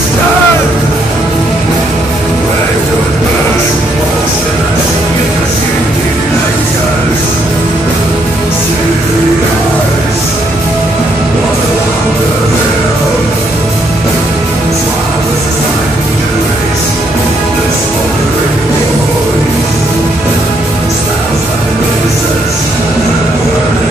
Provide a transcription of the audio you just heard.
It's